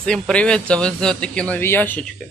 Всім привіт, завезли такі нові ящички.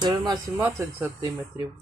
Ширина 17 сантиметрів.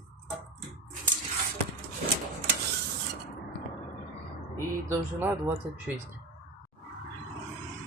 І довжина 26.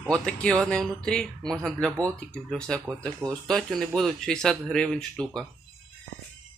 Отакі вони внутрі, можна для болтиків, для всякого такого. Стоять вони будуть 60 гривень штука.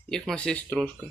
Їх є трошки.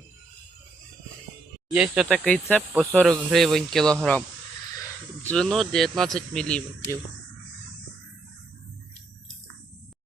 Є отакий цеп по 40 гривень кілограм. Дзвено 19 мм.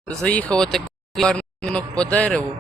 Заїхав отакий гарнок по дереву.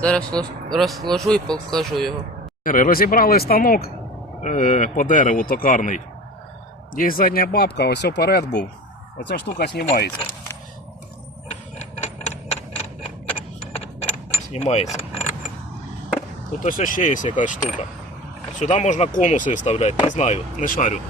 Зараз роз- розложу і покажу його. Розібрали станок е, по дереву токарний. Є задня бабка, ось оперед був. Оця штука знімається. Знімається. Тут ось ще є якась штука. Сюди можна конуси вставляти, не знаю, не шарю.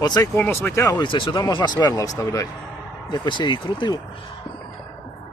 Оцей конус витягується, сюди можна сверла вставляти. Якось я її крутив.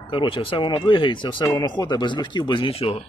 Коротше, все воно двигається, все воно ходить, без люфтів, без нічого.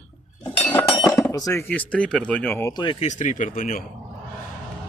Оце якийсь тріпер до нього, ото якийсь тріпер до нього.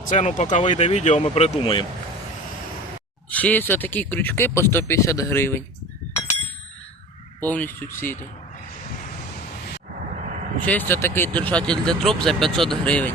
Це ну поки вийде відео, ми придумаємо. Ще є такі крючки по 150 гривень. Повністю тут. Ще є такий держатель для труб за 500 гривень.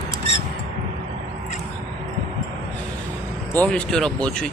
Повністю робочий.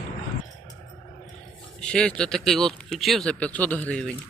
Ще є такий лот ключів за 500 гривень.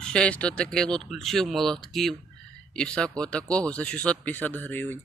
Ще є такий лот ключів, молотків і всякого такого за 650 гривень.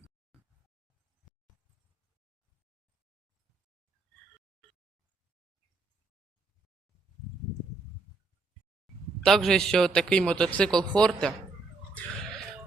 Також ще такий мотоцикл Forte.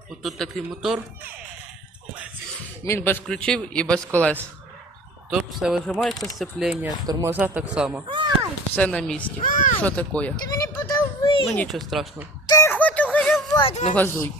Ось тут такий мотор. Він без ключів і без колес. Тут все вижимається сцеплення, тормоза так само. Все на місці. Що таке? Ти мене подавив. Ну нічого страшного. Я хочу. Ну газуй.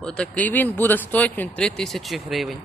Отакий він буде стоїть він 3000 гривень.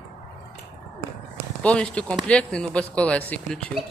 Повністю комплектний, ну без колес і ключів.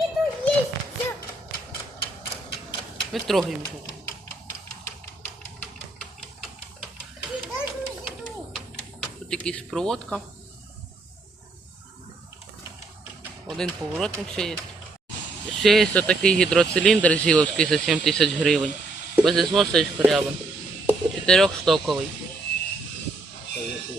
Іду трогаємо. Тут якась проводка. Один поворотник ще є. Ще є отакий гідроциліндр зіловський за 7 тисяч гривень. Без ізносу і шкрябин. Чотирьохстоковий.